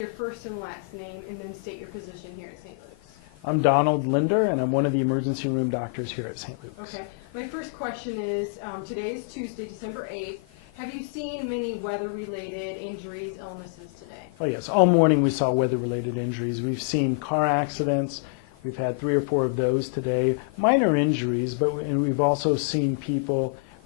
Your first and last name, and then state your position here at St. Luke's. I'm Donald Linder, and I'm one of the emergency room doctors here at St. Luke's. Okay. My first question is, um, today is Tuesday, December 8th. Have you seen many weather-related injuries, illnesses today? Oh, yes. All morning we saw weather related injuries. We've seen car accidents. We've had three or four of those today. Minor injuries, but and we've also seen people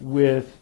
with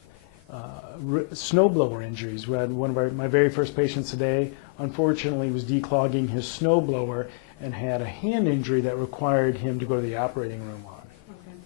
snowblower injuries. We had one of our, my very first patients today, unfortunately, was declogging his snowblower and had a hand injury that required him to go to the operating room on. Okay.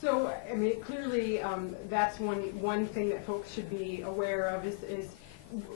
So, I mean, clearly, um, that's one, one thing that folks should be aware of is, is,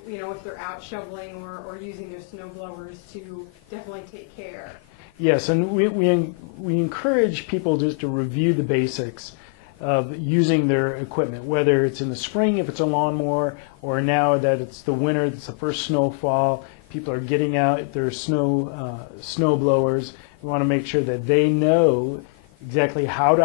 you know, if they're out shoveling or, or using their snow blowers to definitely take care. Yes, and we, we, we encourage people just to review the basics of using their equipment, whether it's in the spring if it's a lawnmower, or now that it's the winter, it's the first snowfall, people are getting out their snow, uh, snow blowers. We want to make sure that they know exactly how to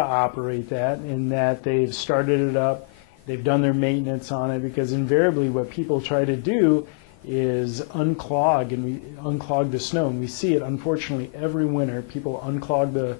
operate that and that they've started it up, they've done their maintenance on it, because invariably what people try to do is unclog and we unclog the snow and we see it unfortunately every winter people unclog the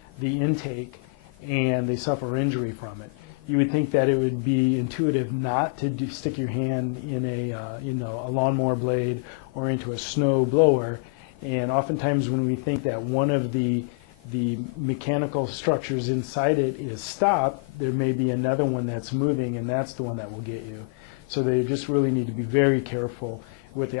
the intake and they suffer injury from it you would think that it would be intuitive not to do, stick your hand in a uh, you know a lawnmower blade or into a snow blower and oftentimes when we think that one of the the mechanical structures inside it is stopped there may be another one that's moving and that's the one that will get you so they just really need to be very careful with the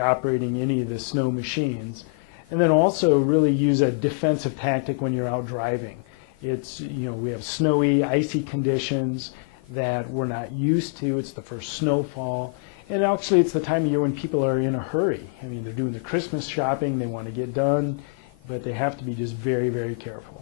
operating any of the snow machines. And then also really use a defensive tactic when you're out driving. It's, you know, we have snowy, icy conditions that we're not used to. It's the first snowfall. And actually, it's the time of year when people are in a hurry. I mean, they're doing the Christmas shopping, they want to get done, but they have to be just very, very careful.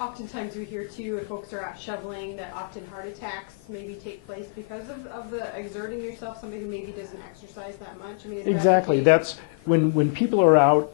Oftentimes we hear too, if folks are out shoveling, that often heart attacks maybe take place because of, of the exerting yourself, somebody who maybe doesn't exercise that much. I mean, is that Exactly. That's when, when people are out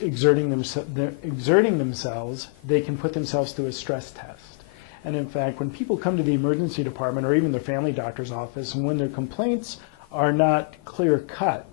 exerting, themse- exerting themselves, they can put themselves through a stress test. And in fact, when people come to the emergency department or even their family doctor's office, and when their complaints are not clear cut,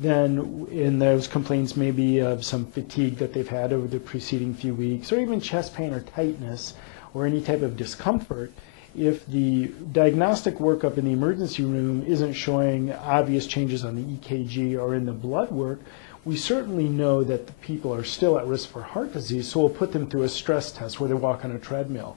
then in those complaints maybe of some fatigue that they've had over the preceding few weeks, or even chest pain or tightness, or any type of discomfort. If the diagnostic workup in the emergency room isn't showing obvious changes on the EKG or in the blood work, we certainly know that the people are still at risk for heart disease, so we'll put them through a stress test where they walk on a treadmill.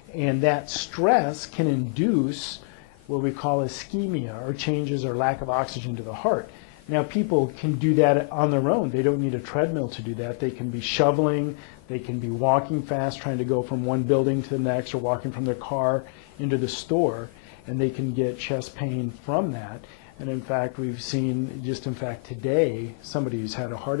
And that stress can induce what we call ischemia, or changes or lack of oxygen to the heart. Now, people can do that on their own. They don't need a treadmill to do that. They can be shoveling, they can be walking fast, trying to go from one building to the next, or walking from their car into the store, and they can get chest pain from that. And in fact, we've seen, just in fact today, somebody who's had a heart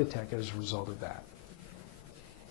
attack as a result of that.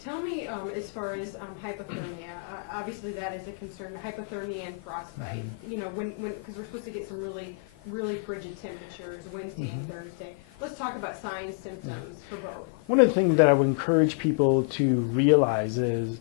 Tell me, um, as far as um, hypothermia, uh, obviously that is a concern, hypothermia and frostbite. Mm-hmm. You know, when, when, because we're supposed to get some really, really frigid temperatures Wednesday and Mm-hmm. Thursday. Let's talk about signs, symptoms for both. One of the things that I would encourage people to realize is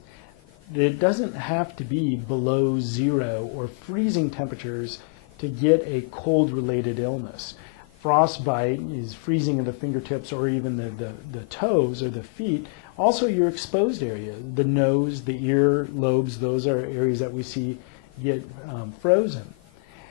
that it doesn't have to be below zero or freezing temperatures to get a cold related illness. Frostbite is freezing of the fingertips or even the, the, the toes or the feet. Also, your exposed area, the nose, the ear lobes, those are areas that we see get um, frozen.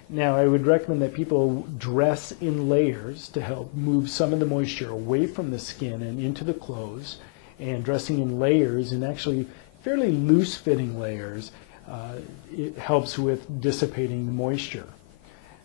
Now, I would recommend that people dress in layers to help move some of the moisture away from the skin and into the clothes. And dressing in layers, and actually fairly loose fitting layers, uh, it helps with dissipating the moisture.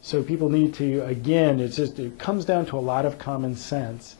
So people need to, again, it's just, it comes down to a lot of common sense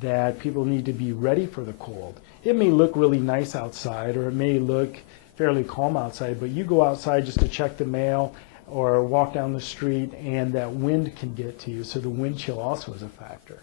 that people need to be ready for the cold. It may look really nice outside or it may look fairly calm outside, but you go outside just to check the mail or walk down the street and that wind can get to you. So the wind chill also is a factor.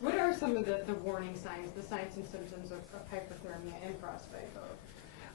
What are some of the, the warning signs, the signs and symptoms of, of hypothermia and frostbite?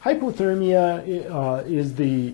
Hypothermia uh, is the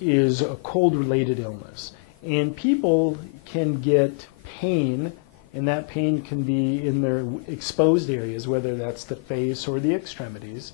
is a cold related illness and people can get pain and that pain can be in their exposed areas whether that's the face or the extremities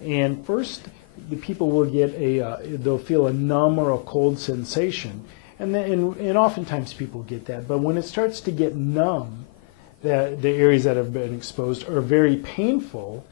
and first the people will get a uh, they'll feel a numb or a cold sensation and then and, and oftentimes people get that but when it starts to get numb that the areas that have been exposed are very painful,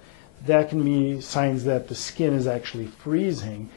that can be signs that the skin is actually freezing.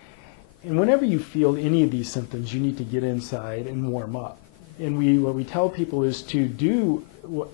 And whenever you feel any of these symptoms, you need to get inside and warm up. And we, what we tell people is to do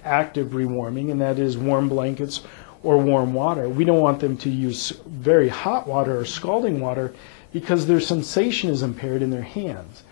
active rewarming, and that is warm blankets or warm water. We don't want them to use very hot water or scalding water because their sensation is impaired in their hands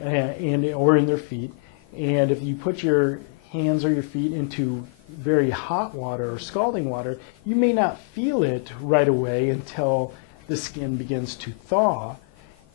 uh, and or in their feet. And if you put your hands or your feet into very hot water or scalding water, you may not feel it right away until the skin begins to thaw.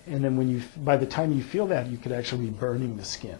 And then when you, by the time you feel that, you could actually be burning the skin.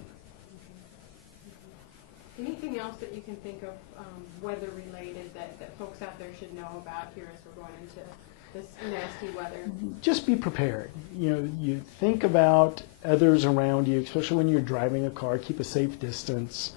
Anything else that you can think of, um, weather-related that, that folks out there should know about here as we're going into this nasty weather? Just be prepared. You know, you think about others around you, especially when you're driving a car. Keep a safe distance.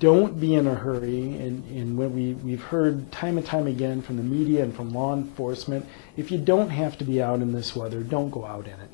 Don't be in a hurry. And, and when we, we've heard time and time again from the media and from law enforcement, if you don't have to be out in this weather, don't go out in it.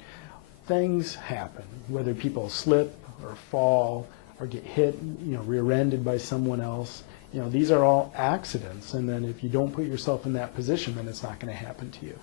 Things happen, whether people slip or fall or get hit, you know, rear-ended by someone else. You know, these are all accidents. And then if you don't put yourself in that position, then it's not going to happen to you.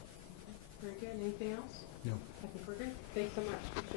Very good. Anything else? No. I think we're good. Thanks so much.